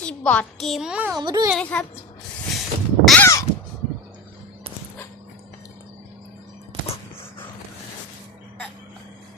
คีย์บอร์ดเกมเมอร์มาด้วยนะครับ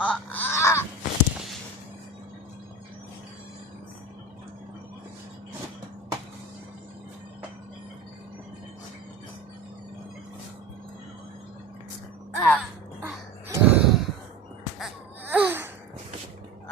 อ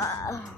ะ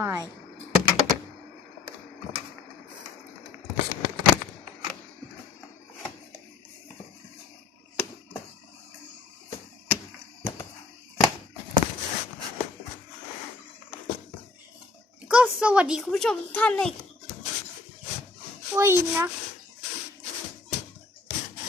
my ก็สวัสดีคุณผู้ชมท่านเลยเว้ยนะ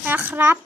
นะครับ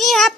นี่ครับ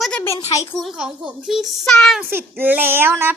ก็จะเป็นไทคูนของผมที่สร้างเสร็จแล้วนะ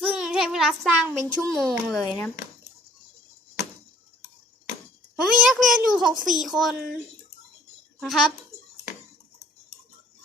ซึ่งใช้เวลาสร้างเป็นชั่วโมงเลยนะ ผมมีนักเรียนอยู่หกสี่คนนะครับ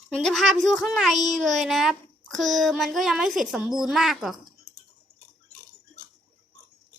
ผมจะพาไปทัวข้างในเลยนะครับ คือมันก็ยังไม่เสร็จสมบูรณ์มากหรอก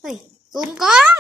เฮ้ยซูมกล้อง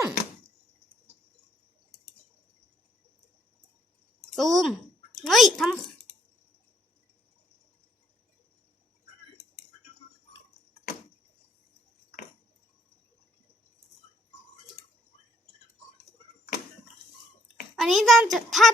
ซูม เฮ้ยทำ อันนี้ด้าจะถ้า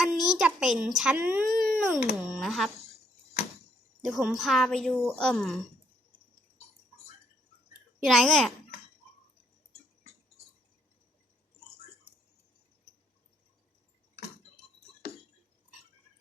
อันนี้จะเป็นชั้นหนึ่งนะครับ เดี๋ยวผมพาไปดูเอิ่มอยู่ไหนเนี่ย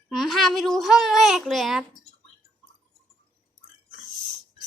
ผมพาไปดูห้องแรกเลยนะครับ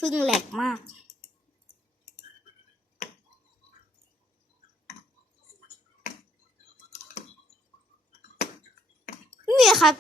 ซึ่งแหลกมาก นี่ครับ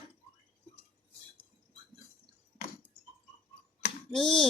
นี่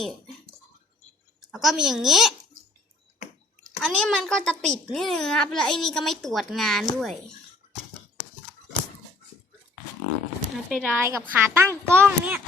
แล้วก็มีอย่างนี้ อันนี้มันก็จะติดนิดนึงครับ แล้วไอ้นี่ก็ไม่ตรวจงานด้วยไม่เป็นไรกับขาตั้งกล้องเนี่ย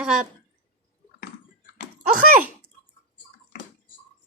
นะครับ โอเค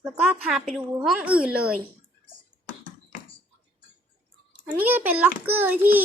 แล้วก็พาไปดูห้องอื่นเลย อันนี้ก็จะเป็นล็อกเกอร์ที่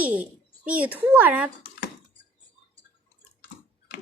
มีอยู่ทั่วนะครับ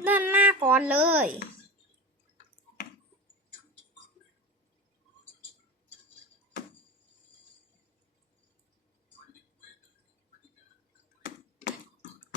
ด้านหน้าก่อนเลย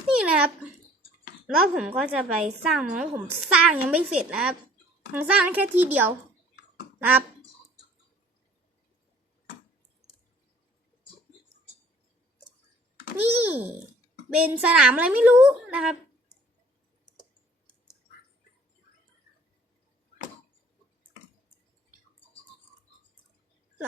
นี่นะครับ แล้วผมก็จะไปสร้างมันผมสร้างยังไม่เสร็จนะครับผมสร้างแค่ทีเดียวนะครับนี่เป็นสนามอะไรไม่รู้นะครับ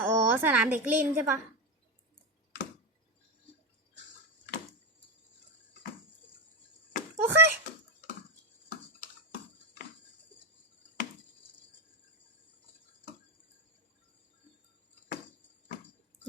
อ๋อ สนามเด็กเล่นใช่ปะ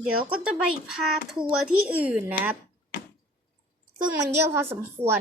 เดี๋ยวก็จะไปพาทัวร์ที่อื่นนะครับ ซึ่งมันเยอะพอสมควร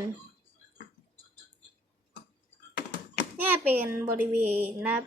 เนี่ยเป็นบริเวณนะ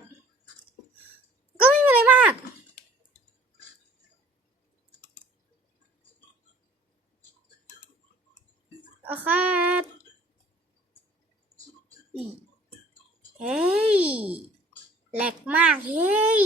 ก็ไม่มีอะไรมาก โอเคเฮ้ยแหลกมาก เฮ้ย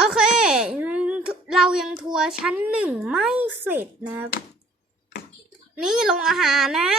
โอเค เรายังทัวร์ชั้นหนึ่งไม่เสร็จนะครับนี่ลงอาหารนะ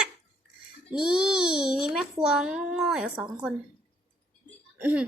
นี่มีแม่ครัวง่อยสองคน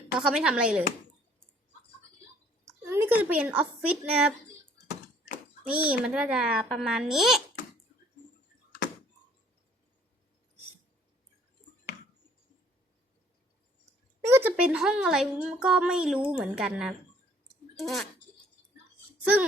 เพราะเขาไม่ทำอะไรเลย นี่ก็จะเป็นออฟฟิศนะครับ นี่มันก็จะประมาณนี้ นี่ก็จะเป็นห้องอะไรก็ไม่รู้เหมือนกันนะ ซึ่ง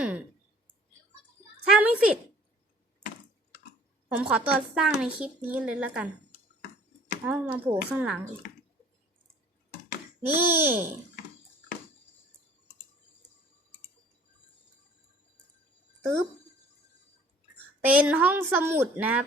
สร้างไม่เสร็จ ผมขอตัวสร้างในคลิปนี้เลยแล้วกันเอามาโผล่ข้างหลังอีก นี่ตึ๊บ เป็นห้องสมุดนะครับ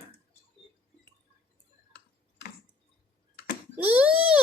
นี่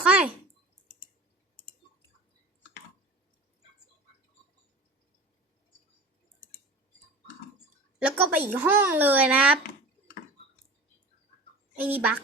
เคแล้วก็ไปอีกห้องเลยนะครับไอ้นี่บัก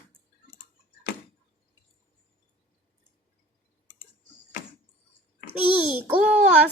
นี่ก็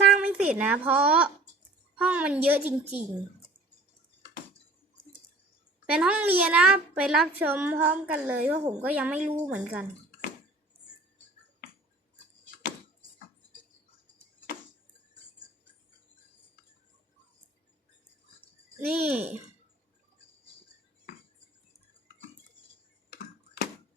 สร้างไม่เสร็จนะ เพราะห้องมันเยอะจริง ๆ เป็นห้องเรียนนะ ไปรับชมพร้อมกันเลยเพราะผมก็ยังไม่รู้เหมือนกัน นี่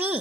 นี่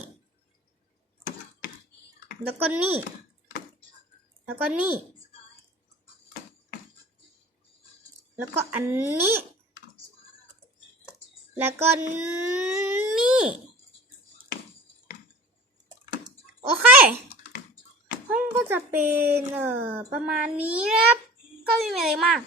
แล้วก็นี่ แล้วก็นี่ แล้วก็อันนี้ แล้วก็นี่ โอเค ห้องก็จะเป็นเอ่อประมาณนี้นะครับ ก็ไม่มีอะไรมาก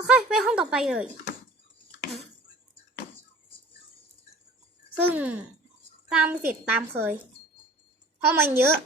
โอเคไปห้องต่อไปเลย ซึ่งตามไม่เสร็จตามเคย เพราะมันเยอะ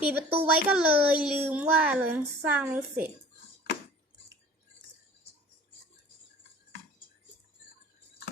ปิดประตูไว้ก็เลยลืมว่าเรายังสร้างไม่เสร็จ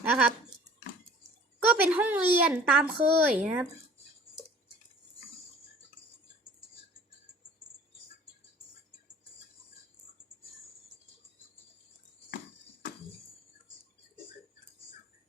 นะครับ ก็เป็นห้องเรียนตามเคยนะครับ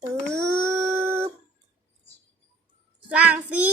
ตึ๊บสร้างสิ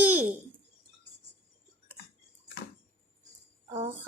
โอเค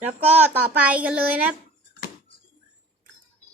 แล้วก็ต่อไปกันเลยนะ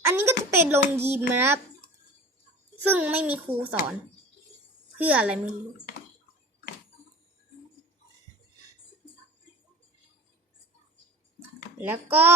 อันนี้ก็จะเป็นโรงยิมนะครับ ซึ่งไม่มีครูสอน เพื่ออะไรไม่รู้ แล้วก็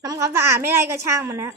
ทำความสะอาดไม่ได้ก็ช่างมันนะ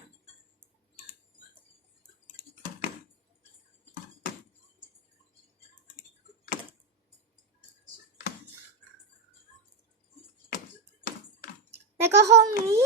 แล้วก็ห้องนี้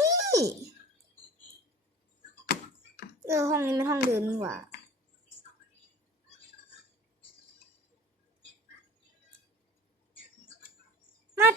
เออ ห้องนี้เป็นห้องเดิมนี่หว่า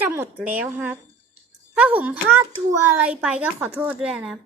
จะหมดแล้วครับ ถ้าผมพลาดทัวร์อะไรไปก็ขอโทษด้วยนะ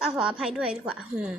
ก็ขออภัยด้วยดีกว่าอืม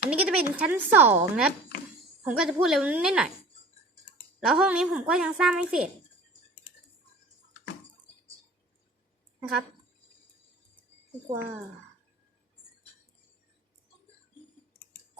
อันนี้ก็จะเป็นชั้นสองนะครับผมก็จะพูดเร็วนิดหน่อย แล้วห้องนี้ผมก็ยังสร้างไม่เสร็จ นะครับดีกว่า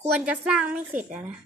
ควรจะสร้างไม่เสร็จนะ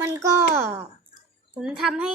มันก็ผมทำให้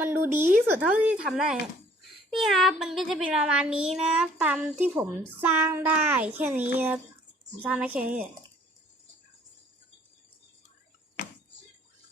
มันดูดีที่สุดเท่าที่ทำได้ นี่ครับมันก็จะเป็นประมาณนี้นะตามที่ผมสร้างได้แค่นี้ครับผมสร้างได้แค่นี้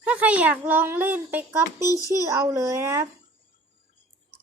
ถ้าใครอยากลองเล่นไปก๊อปปี้ชื่อเอาเลยนะครับ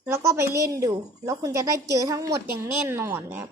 แล้วก็ไปเล่นดู แล้วคุณจะได้เจอทั้งหมดอย่างแน่นอนนะครับ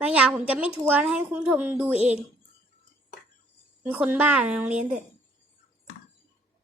บางอย่างผมจะไม่ทัวนให้คุณชมดูเอง มีคนบ้าในโรงเรียนด้วย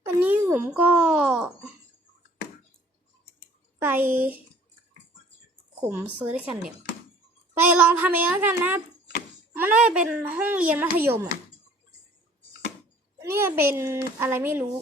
วันนี้ผมก็ ไปขุมซื้อด้วยกันเดี๋ยว ไปลองทำเองแล้วกันนะมันน่าจะเป็นห้องเรียนมัธยมอะนี่เป็นอะไรไม่รู้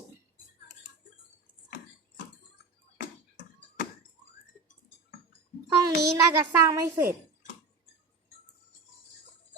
ห้องนี้น่าจะสร้างไม่เสร็จ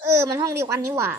เออ มันห้องเดียวกันนี่หว่า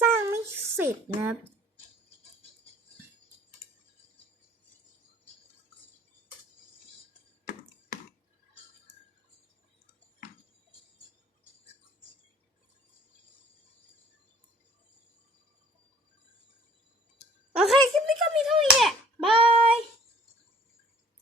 สร้างไม่เสร็จนะ